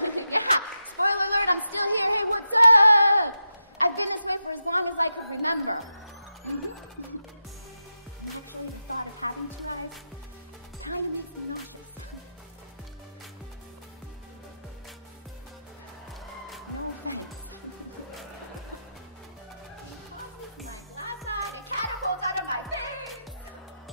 あっ!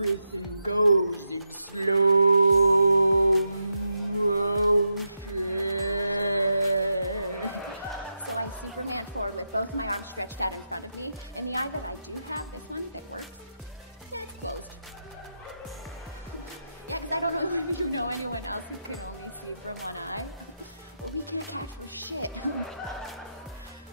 Thank you.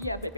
together.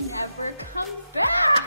Never come back!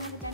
Minta.